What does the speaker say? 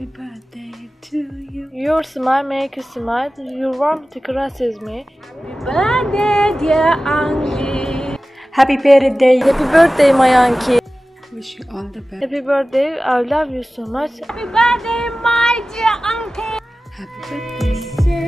happy birthday to you. Your smile make you smile. Your warmth caresses me. Happy birthday, dear Ankit. Happy birthday. Happy birthday my Ankit. Wish you all the best. Happy birthday. I love you so much. Happy birthday, my dear Ankit. Happy birthday.